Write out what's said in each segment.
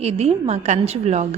ఇది మా కంచి వ్లాగ్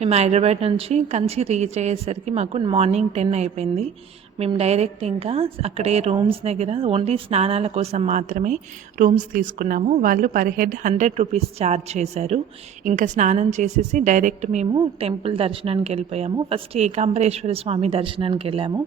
మేము హైదరాబాద్ నుంచి కంచి రీచ్ అయ్యేసరికి మాకు మార్నింగ్ టెన్ అయిపోయింది. మేము డైరెక్ట్ ఇంకా అక్కడే రూమ్స్ దగ్గర ఓన్లీ స్నానాల కోసం మాత్రమే రూమ్స్ తీసుకున్నాము. వాళ్ళు per head hundred rupees charge చేశారు. ఇంకా స్నానం చేసేసి డైరెక్ట్ మేము టెంపుల్ దర్శనానికి వెళ్ళిపోయాము. ఫస్ట్ ఏకాంబరేశ్వర స్వామి దర్శనానికి వెళ్ళాము.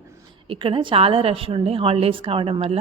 ఇక్కడ చాలా రష్ ఉండే హాలిడేస్ కావడం వల్ల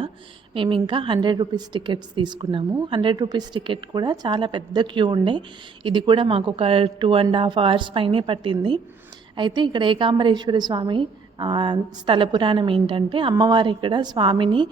మేము ఇంకా హండ్రెడ్ రూపీస్ టికెట్స్ తీసుకున్నాము. హండ్రెడ్ రూపీస్ టికెట్ కూడా చాలా పెద్ద క్యూ ఉండే. ఇది కూడా మాకు ఒక టూ అండ్ హాఫ్ అవర్స్ పైనే పట్టింది. అయితే ఇక్కడ ఏకాంబరేశ్వర స్వామి స్థల పురాణం ఏంటంటే అమ్మవారు ఇక్కడ స్వామిని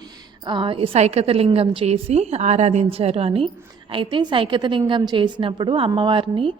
సైకతలింగం చేసి ఆరాధించారు అని. అయితే సైకతలింగం చేసినప్పుడు అమ్మవారిని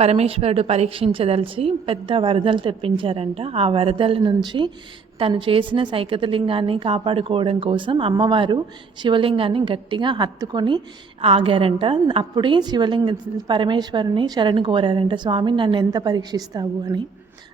పరమేశ్వరుడు పరీక్షించదలిచి పెద్ద వరదలు తెప్పించారంట. ఆ వరదల నుంచి తను చేసిన సైకతలింగాన్ని కాపాడుకోవడం కోసం అమ్మవారు శివలింగాన్ని గట్టిగా హత్తుకొని ఆగారంట. అప్పుడే శివలింగ పరమేశ్వరుని శరణు కోరారంట స్వామి నన్ను ఎంత పరీక్షిస్తావు? అని.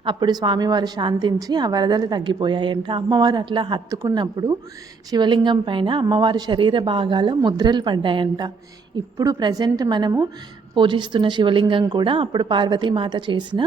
అప్పుడు స్వామివారు శాంతించి ఆ వరదలు తగ్గిపోయాయంట. అమ్మవారు అట్లా హత్తుకున్నప్పుడు శివలింగం పైన అమ్మవారి శరీర భాగాల ముద్రలు పడ్డాయంట. ఇప్పుడు ప్రజెంట్ మనము పూజిస్తున్న శివలింగం కూడా అప్పుడు పార్వతీమాత చేసిన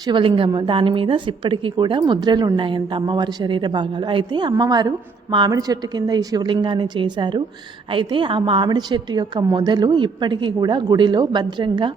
శివలింగం. దాని మీద ఇప్పటికీ కూడా ముద్రలు ఉన్నాయంట అమ్మవారి శరీర భాగాలు. అయితే అమ్మవారు మామిడి చెట్టు కింద ఈ శివలింగాన్ని చేశారు. అయితే ఆ మామిడి చెట్టు యొక్క మొదలు ఇప్పటికీ కూడా గుడిలో భద్రంగా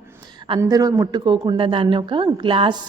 అందరూ ముట్టుకోకుండా దాన్ని ఒక గ్లాస్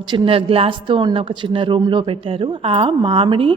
చిన్న గ్లాస్తో ఉన్న ఒక చిన్న రూమ్లో పెట్టారు. ఆ మామిడి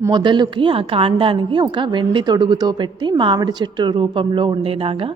మొదలుకి ఆ కాండానికి ఒక వెండి తొడుగుతో పెట్టి మామిడి చెట్టు రూపంలో ఉండేలాగా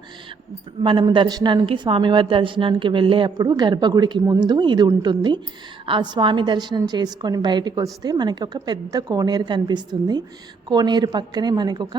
మనం దర్శనానికి స్వామివారి దర్శనానికి వెళ్ళేటప్పుడు గర్భగుడికి ముందు ఇది ఉంటుంది. ఆ స్వామి దర్శనం చేసుకొని బయటికి వస్తే మనకి ఒక పెద్ద కోనేరు కనిపిస్తుంది. కోనేరు పక్కనే మనకు ఒక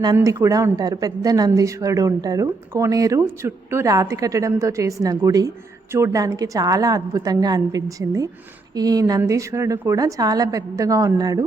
నంది కూడా ఉంటారు. పెద్ద నందీశ్వరుడు ఉంటారు. కోనేరు చుట్టూ రాతి కట్టడంతో చేసిన గుడి. చూడ్డానికి చాలా అద్భుతంగా అనిపించింది. ఈ నందీశ్వరుడు కూడా చాలా పెద్దగా ఉన్నాడు.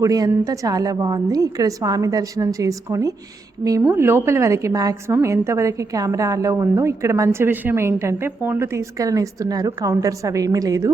గుడి అంతా చాలా బాగుంది. ఇక్కడ స్వామి దర్శనం చేసుకొని మేము లోపల వరకు మ్యాక్సిమం ఎంతవరకు కెమెరా అలో ఉందో ఇక్కడ మంచి విషయం ఏంటంటే ఫోన్లు తీసుకెళ్ళని ఇస్తున్నారు. కౌంటర్స్ అవేమీ లేదు.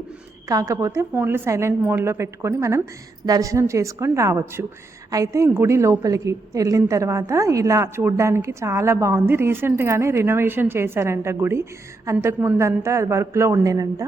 కాకపోతే ఫోన్లు సైలెంట్ మోడ్లో పెట్టుకొని మనం దర్శనం చేసుకొని రావచ్చు. అయితే గుడి లోపలికి వెళ్ళిన తర్వాత ఇలా చూడడానికి చాలా బాగుంది. రీసెంట్గానే రినోవేషన్ చేశారంట గుడి. అంతకుముందు అంతా వర్క్లో ఉండేనంట.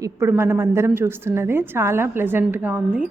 ఇప్పుడు మనం అందరం చూస్తున్నది చాలా ప్లెజెంట్గా ఉంది.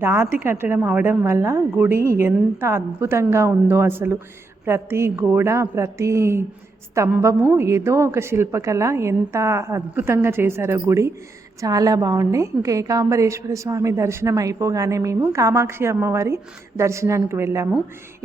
రాతి కట్టడం అవడం వల్ల గుడి ఎంత అద్భుతంగా ఉందో అసలు. ప్రతి గోడ ప్రతి స్తంభము ఏదో ఒక శిల్పకళ ఎంత అద్భుతంగా చేశారో గుడి. చాలా బాగుండే. ఇంకా ఏకాంబరేశ్వర స్వామి దర్శనం అయిపోగానే మేము కామాక్షి అమ్మవారి దర్శనానికి వెళ్ళాము.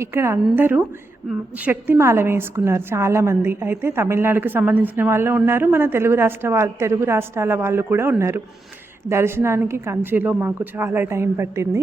ఇక్కడ అందరూ శక్తిమాల వేసుకున్నారు చాలామంది. అయితే తమిళనాడుకు సంబంధించిన వాళ్ళు ఉన్నారు మన తెలుగు రాష్ట్ర వాళ్ళ తెలుగు రాష్ట్రాల వాళ్ళు కూడా ఉన్నారు. దర్శనానికి కంచిలో మాకు చాలా టైం పట్టింది.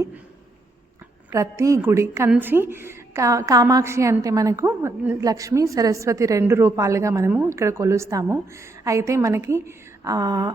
ప్రతి గుడి కంచి కా కామాక్షి అంటే మనకు లక్ష్మి సరస్వతి రెండు రూపాలుగా మనము ఇక్కడ కొలుస్తాము. అయితే మనకి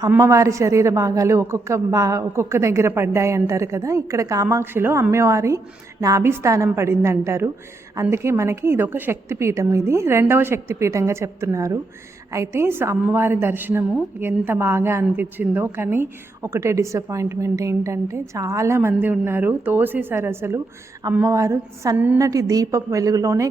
అమ్మవారి శరీర భాగాలు ఒక్కొక్క బా ఒక్కొక్క దగ్గర పడ్డాయి అంటారు కదా. ఇక్కడ కామాక్షిలో అమ్మవారి నాభిస్థానం పడింది అంటారు అందుకే మనకి ఇది ఒక శక్తిపీఠం ఇది. రెండవ శక్తిపీఠంగా చెప్తున్నారు. అయితే సో అమ్మవారి దర్శనము ఎంత బాగా అనిపించిందో కానీ ఒకటే డిసప్పాయింట్మెంట్ ఏంటంటే చాలామంది ఉన్నారు. తోసేశారు అసలు. అమ్మవారు సన్నటి దీపం వెలుగులోనే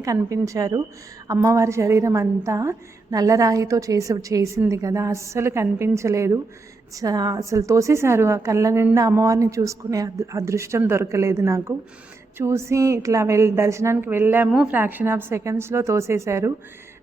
కనిపించారు. అమ్మవారి శరీరం అంతా నల్లరాయితో చేసి చేసింది కదా అస్సలు కనిపించలేదు. అసలు తోసేశారు. ఆ కళ్ళ నిండా అమ్మవారిని చూసుకునే అదృష్టం దొరకలేదు నాకు. చూసి ఇట్లా వెళ్ దర్శనానికి వెళ్ళాము. ఫ్రాక్షన్ ఆఫ్ సెకండ్స్లో తోసేశారు.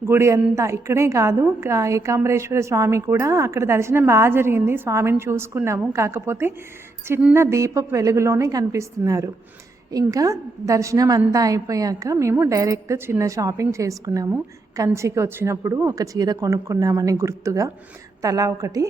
గుడి అంతా ఇక్కడే కాదు. ఏకాంబరేశ్వర స్వామి కూడా అక్కడ దర్శనం బాగా జరిగింది. స్వామిని చూసుకున్నాము. కాకపోతే చిన్న దీపపు వెలుగులోనే కనిపిస్తున్నారు. ఇంకా దర్శనం అంతా అయిపోయాక మేము డైరెక్ట్ చిన్న షాపింగ్ చేసుకున్నాము. కంచికి వచ్చినప్పుడు ఒక చీర కొనుక్కున్నామని గుర్తుగా. తలా ఒకటి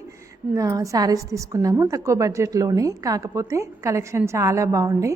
శారీస్ తీసుకున్నాము. తక్కువ బడ్జెట్లోనే. కాకపోతే కలెక్షన్ చాలా బాగుండే.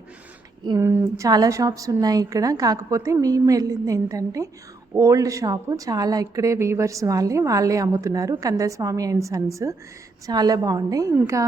చాలా షాప్స్ ఉన్నాయి ఇక్కడ. కాకపోతే మేము వెళ్ళింది ఏంటంటే ఓల్డ్ షాపు. చాలా ఇక్కడే వీవర్స్ వాళ్ళే వాళ్ళే అమ్ముతున్నారు. Kandaswamy and sons. చాలా బాగుండే. ఇంకా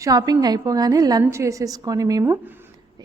షాపింగ్ అయిపోగానే లంచ్ చేసేసుకొని మేము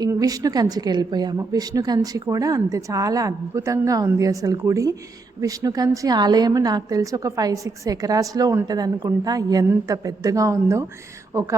విష్ణు కంచికి వెళ్ళిపోయాము. విష్ణు కంచి కూడా అంతే చాలా అద్భుతంగా ఉంది అసలు గుడి. విష్ణు కంచి ఆలయం నాకు తెలిసి ఒక ఫైవ్ సిక్స్ ఎకరాస్లో ఉంటుంది అనుకుంటా. ఎంత పెద్దగా ఉందో. ఒక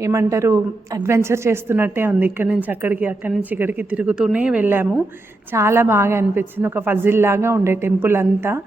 ఏమంటారు అడ్వెంచర్ చేస్తున్నట్టే ఉంది. ఇక్కడి నుంచి అక్కడికి అక్కడి నుంచి ఇక్కడికి తిరుగుతూనే వెళ్ళాము. చాలా బాగా అనిపించింది. ఒక ఫజిల్ లాగా ఉండే టెంపుల్ అంతా.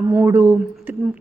మూడు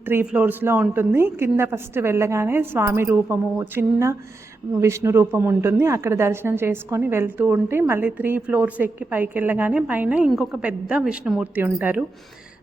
త్రీ ఫ్లోర్స్లో ఉంటుంది. కింద ఫస్ట్ వెళ్ళగానే స్వామి రూపము చిన్న విష్ణు రూపం ఉంటుంది. అక్కడ దర్శనం చేసుకొని వెళ్తూ ఉంటే మళ్ళీ త్రీ ఫ్లోర్స్ ఎక్కి పైకి వెళ్ళగానే పైన ఇంకొక పెద్ద విష్ణుమూర్తి ఉంటారు.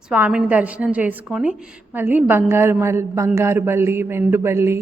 స్వామిని దర్శనం చేసుకొని మళ్ళీ బంగారు మల్ బంగారు బల్లి వెండు బల్లి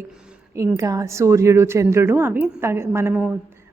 ఇంకా సూర్యుడు చంద్రుడు అవి తగ మనము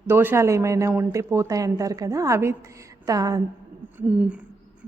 దోషాలు ఏమైనా ఉంటే పోతాయి అంటారు కదా అవి తా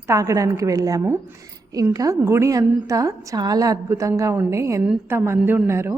తాగడానికి వెళ్ళాము. ఇంకా గుడి అంతా చాలా అద్భుతంగా ఉండే. ఎంతమంది ఉన్నారో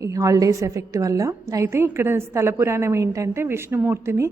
ఈ హాలిడేస్ ఎఫెక్ట్ వల్ల. అయితే ఇక్కడ స్థల పురాణం ఏంటంటే విష్ణుమూర్తిని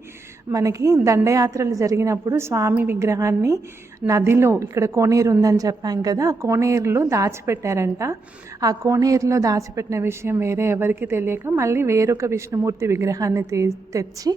మనకి దండయాత్రలు జరిగినప్పుడు స్వామి విగ్రహాన్ని నదిలో ఇక్కడ కోనేరు ఉందని చెప్పాం కదా ఆ కోనేరులో దాచిపెట్టారంట. ఆ కోనేరులో దాచిపెట్టిన విషయం వేరే ఎవరికి తెలియక మళ్ళీ వేరొక విష్ణుమూర్తి విగ్రహాన్ని తె తెచ్చి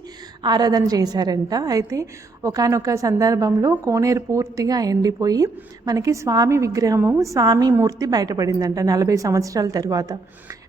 ఆరాధన చేశారంట. అయితే ఒకానొక సందర్భంలో కోనేరు పూర్తిగా ఎండిపోయి మనకి స్వామి విగ్రహము స్వామి మూర్తి బయటపడిందంట నలభై సంవత్సరాల తర్వాత.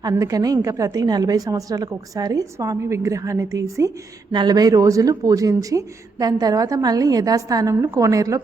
అందుకనే ఇంకా ప్రతి నలభై సంవత్సరాలకు ఒకసారి స్వామి విగ్రహాన్ని తీసి నలభై రోజులు పూజించి దాని తర్వాత మళ్ళీ యథాస్థానంలో కోనేరులో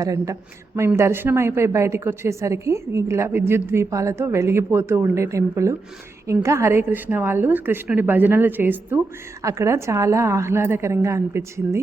చేశారంట. మేము దర్శనం అయిపోయి బయటికి వచ్చేసరికి ఇలా విద్యుత్ దీపాలతో వెలిగిపోతూ ఉండే టెంపుల్. ఇంకా హరే కృష్ణ వాళ్ళు కృష్ణుడి భజనలు చేస్తూ అక్కడ చాలా ఆహ్లాదకరంగా అనిపించింది.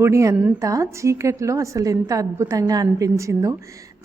గుడి అంతా చీకట్లో అసలు ఎంత అద్భుతంగా అనిపించిందో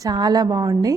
చాలా బాగుండే.